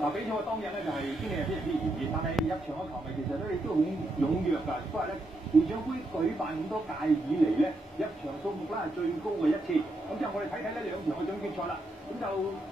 嗱，比賽當日咧就係天氣係非常之炎熱，但係入場嘅球迷其實咧亦都好踴躍㗎，亦都係咧會長杯舉辦咁多屆以嚟咧入場數目咧係最高嘅一次。咁之後我哋睇睇呢兩場嘅總決賽啦。咁就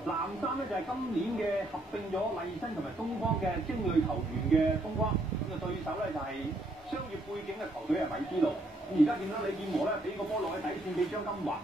藍衫咧就係今年嘅合併咗麗新同埋東方嘅精鋭球員嘅東方，咁就對手咧就係商業背景嘅球隊係米芝路。咁而家見到李建和咧俾個波落去底線俾張金華，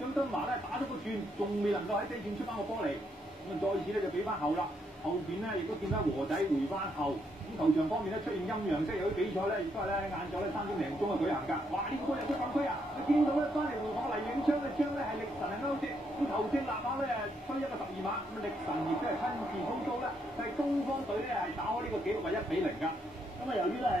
張金華咧打咗個轉，仲未能夠喺底線出翻個波嚟。咁啊，再次咧就俾翻後啦，後邊咧亦都見到和仔回翻後。咁球場方面咧出現陰陽色，有啲比賽咧亦都係咧晏晝咧三點零鐘嘅舉行㗎。哇！呢、這個波入咗禁區啊！佢見到咧翻嚟回放黎永昌嘅槍咧係力神係勾接，咁頭先立下咧推一個十二碼，咁力神亦都係親自操刀咧，係東方隊咧係打開呢個紀錄係一比零㗎。咁啊，由於咧係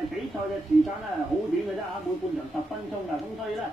比賽嘅時間咧好短嘅啫嚇，每半場十分鐘㗎，咁所以咧，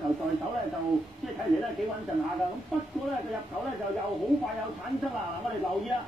球在手咧，就即係睇嚟咧幾穩陣下㗎。咁不過咧，佢入球咧就又好快有產生啦。嗱，我哋留意啦，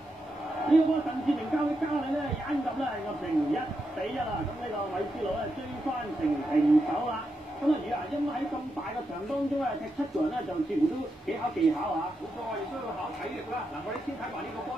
呢、這個波鄧志明交俾加里咧，眼入咧入成一比一啦。咁呢個米斯魯咧追翻成平手啦。咁啊，而啊，因為喺咁大嘅場當中咧，踢七個人咧就似乎都幾考技巧啊。冇錯，亦都要考體力啦。嗱，我哋先睇埋呢个。波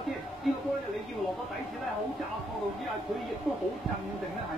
落個底線咧，好窄角度之下，佢亦都好鎮定咧，係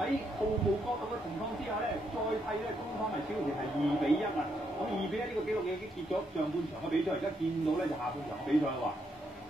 喺毫無角度嘅情況之下咧，再替咧東方係小田係二比一啊。咁二比一呢個紀錄已經結咗上半場嘅比賽，而家見到咧就下半場嘅比賽啦喎。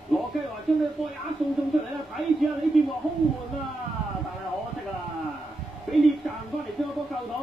羅基華將呢個波一送送出嚟啦，睇住啊李健和空門啊，但係可惜啊，俾獵站翻嚟將個波救到。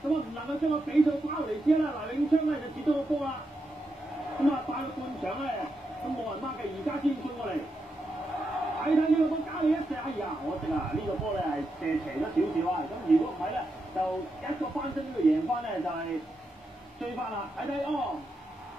咁啊，唔能夠將個比賽包嚟之啦。嗱，永昌咧就接到個波啦。咁啊，快到半場咧，都冇人掹嘅，而家先送過嚟。睇睇呢個波加你一射，哎呀，可惜啊！呢、這個波咧係射斜咗少少啊。咁如果唔係咧，就一個翻身呢個贏翻咧就係、是、追翻啦。睇睇哦，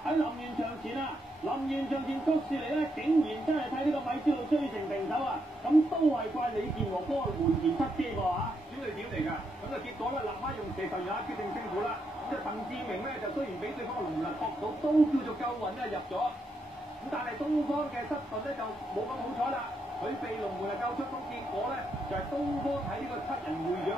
喺臨完場前啊，臨完場前谷士尼咧，竟然真係睇呢個米芝路追成平手啊！咁都係怪李健和波門前出遮喎嚇。小雷點嚟㗎？咁啊結果咧，立馬用射十二碼決定勝負啦。咁啊，鄧志明咧就雖然俾對方嘅龍門撲到，都叫做夠運咧入咗。咁但係東方嘅失分咧就冇咁好彩啦。佢被龍門啊救出，咁結果咧就係、是、東方喺呢個七人會長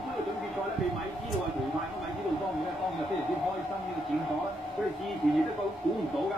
杯嘅總決賽咧被米芝路係淘汰。咁米芝路方面咧當日非常之開心呢個戰果咧，佢哋之前亦都估估唔到㗎。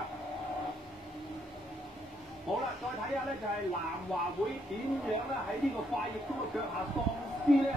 好啦，再睇下咧就係、是、南華會點樣咧喺呢個快翼中嘅腳下喪屍咧，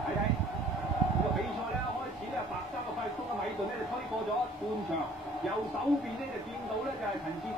睇睇呢個比賽咧開始咧白衫嘅快翼中嘅米頓咧就推過咗半場，右手邊咧就見到咧就係、是、陳志。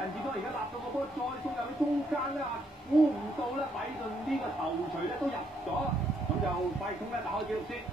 陳志剛而家立到個波，再送入去中間咧，估唔到咧米頓呢個頭槌咧都入咗，咁就快通咧打開紀錄先。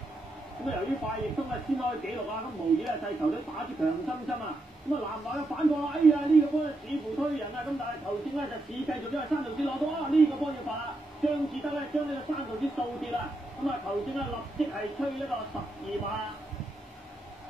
咁啊，由於快翼中啊先開紀錄啊，咁無疑咧細球隊打出強心針啊。咁啊，南華嘅反過啦，哎呀呢、這個波咧似乎推人啊，咁但係頭先咧就只繼續因為山道士攞到啊，呢、這個波要罰啦。張志德咧將呢個山道士掃跌啦，咁啊頭先咧立即係吹呢個十二碼，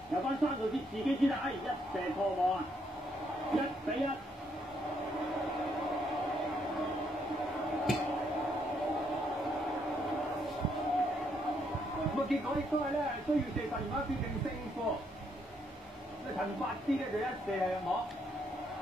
由翻山道士自己知啦，哎一射破網啊，一比一。咁啊，結果亦都係咧需要射十二碼先正勝負。咁啊，陳法之咧就一射係入網。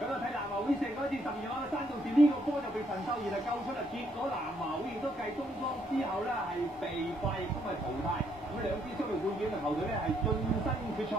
咁啊，睇南華會射嗰一次十二碼嘅山道士呢個波就被陳秀賢救出啦。結果南華會亦都繼東方之後咧係被快亦都係淘汰。咁兩支商業冠軍嘅球隊咧係晉身決賽。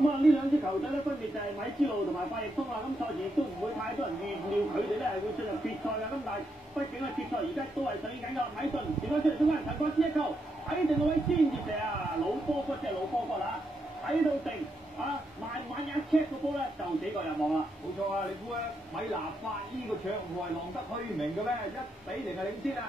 咁啊，呢兩支球隊咧分別就係米芝路同埋快翼通啦。咁賽前亦都唔會太多人預料佢哋咧係會進入決賽嘅。咁但係畢竟係決賽而家都係上演緊㗎。米頓傳翻出嚟中間，陳法之一球睇定個位先至射啊！老波骨即係老波骨啦，睇到定啊，慢慢一 check 個波咧就幾個入網啦。冇錯啊！你估啊，米拿法呢個長號係浪得虛名嘅咩？一比零係領先啦。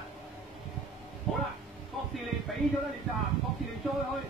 好啦，郭士利俾咗咧，列站，郭士利再去。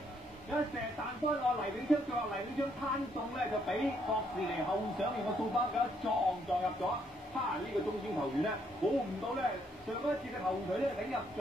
一射彈翻落黎永昌腳下，黎永昌攤中咧就俾博士尼後上面個掃把腳撞撞入咗。哈！呢、這個中堅球員咧，估唔到咧，上一次嘅頭槌咧頂入咗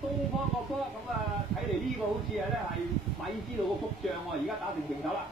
東方個波，咁啊睇嚟呢個好似係咧係米芝路個福將喎，而家打成平手啦。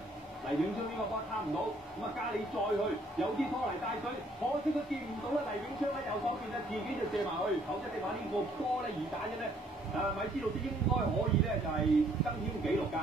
黎永昌呢個波攤唔到，咁啊加里再去，有啲拖泥帶水，可惜佢見唔到咧黎永昌喺右手邊啊，自己就射埋去，否則你話呢個波咧二打一咧。啊米芝路都應該可以咧，就係增添紀錄㗎。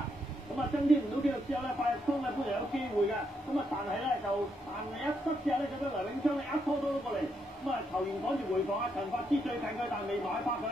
咁啊，增添唔到紀錄之後咧，快日通咧本來有機會嘅。咁啊，但係咧就但係一失之後咧，就俾黎永昌咧一拖拖咗過嚟。咁啊，球員趕住回防啊，陳法之最近佢，但係未埋翻佢，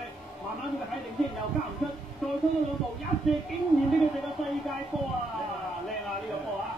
慢慢俾佢睇定先，又加唔出，再拖多兩步，一射竟然俾佢射到世界波啊！靚啊呢個波啊，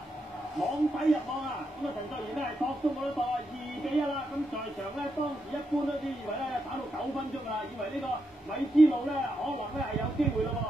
網底入網啊！咁啊，陳秀賢咧係托都冇得托啊，二比一。啦。咁在場咧，當時一般都知以為咧打到九分鐘㗎啦，以為呢個米之路咧可能咧係有機會咯喎。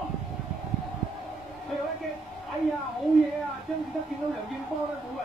最後一擊，哎呀，好嘢啊！張志德見到梁建邦咧冇人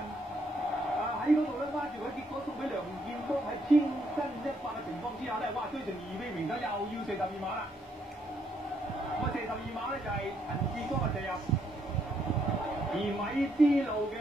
啊喺嗰度咧拉住佢，結果送俾梁建邦喺千鈞一髮嘅情況之下咧，哇追成二比零咗，又要射十二碼啦！咁啊射十二碼咧就係陳志光嘅射入，而米芝路嘅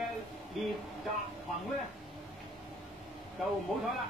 列澤鵬咧就唔好彩啦。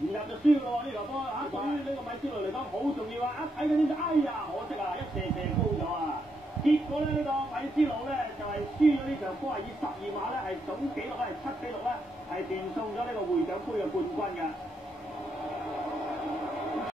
唔入就輸咯喎！呢球波啊，對於呢個米之路嚟講好重要啊！一睇嗰啲就，哎呀，可惜啊，一射射高咗啊！結果咧，呢、個米之路咧就係、輸咗呢場波，係以十二碼咧係總紀錄係七比六咧係斷送咗呢個會長杯嘅冠軍㗎。